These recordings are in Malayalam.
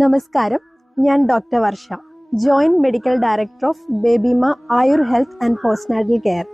നമസ്കാരം. ഞാൻ doctor Varsha joint medical director of ബേബിമ Ayur health and postnatal care.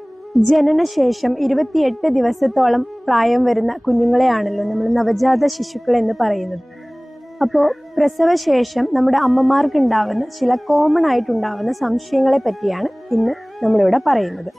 ജനനശേഷം ഇരുപത്തിയെട്ട് ദിവസത്തോളം പ്രായം വരുന്ന കുഞ്ഞുങ്ങളെയാണല്ലോ നമ്മൾ നവജാത ശിശുക്കൾ എന്ന് പറയുന്നത്. അപ്പോൾ പ്രസവശേഷം നമ്മുടെ അമ്മമാർക്കുണ്ടാവുന്ന ചില കോമൺ ആയിട്ടുണ്ടാവുന്ന സംശയങ്ങളെ പറ്റിയാണ് ഇന്ന് നമ്മളിവിടെ പറയുന്നത്.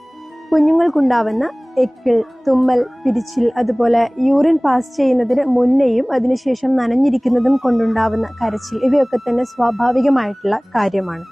കുഞ്ഞുങ്ങൾക്കുണ്ടാവുന്ന എക്കിൾ തുമ്മൽ പിരിച്ചിൽ അതുപോലെ യൂറിൻ പാസ് ചെയ്യുന്നതിന് മുന്നേയും അതിനുശേഷം നനഞ്ഞിരിക്കുന്നതും കൊണ്ടുണ്ടാവുന്ന കരച്ചിൽ ഇവയൊക്കെ തന്നെ സ്വാഭാവികമായിട്ടുള്ള കാര്യമാണ്.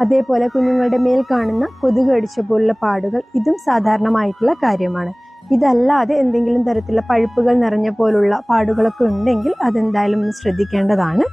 അതേപോലെ കുഞ്ഞുങ്ങളുടെ മേൽ കാണുന്ന കൊതുക് അടിച്ച പോലുള്ള പാടുകൾ ഇതും സാധാരണമായിട്ടുള്ള കാര്യമാണ്. ഇതല്ലാതെ എന്തെങ്കിലും തരത്തിലുള്ള പഴുപ്പുകൾ നിറഞ്ഞ പോലുള്ള പാടുകളൊക്കെ ഉണ്ടെങ്കിൽ അതെന്തായാലും ഒന്ന് ശ്രദ്ധിക്കേണ്ടതാണ്.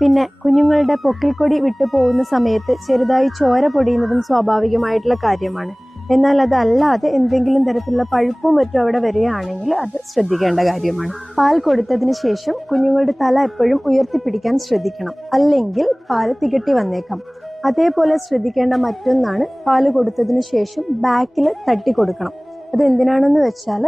പിന്നെ കുഞ്ഞുങ്ങളുടെ പൊക്കിൽക്കൊടി വിട്ടു പോകുന്ന സമയത്ത് ചെറുതായി ചോര പൊടിയുന്നതും സ്വാഭാവികമായിട്ടുള്ള കാര്യമാണ്. എന്നാൽ അതല്ലാതെ എന്തെങ്കിലും തരത്തിലുള്ള പഴുപ്പും മറ്റും അവിടെ വരികയാണെങ്കിൽ അത് ശ്രദ്ധിക്കേണ്ട കാര്യമാണ്. പാൽ കൊടുത്തതിന് ശേഷം കുഞ്ഞുങ്ങളുടെ തല എപ്പോഴും ഉയർത്തിപ്പിടിക്കാൻ ശ്രദ്ധിക്കണം. അല്ലെങ്കിൽ പാൽ തികട്ടി വന്നേക്കാം. അതേപോലെ ശ്രദ്ധിക്കേണ്ട മറ്റൊന്നാണ് പാൽ കൊടുത്തതിന് ശേഷം ബാക്കിൽ തട്ടി കൊടുക്കണം. അത് എന്തിനാണെന്ന് വെച്ചാൽ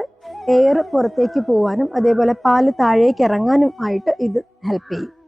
എയർ പുറത്തേക്ക് പോകാനും അതേപോലെ പാൽ താഴേക്ക് ഇറങ്ങാനും ആയിട്ട് ഇത് ഹെൽപ്പ് ചെയ്യും.